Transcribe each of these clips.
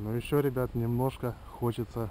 Но еще, ребят, немножко хочется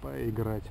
поиграть.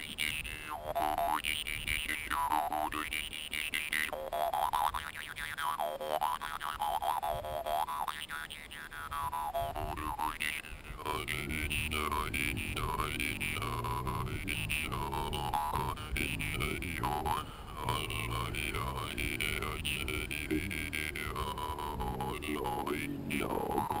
No.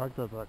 Как-то так.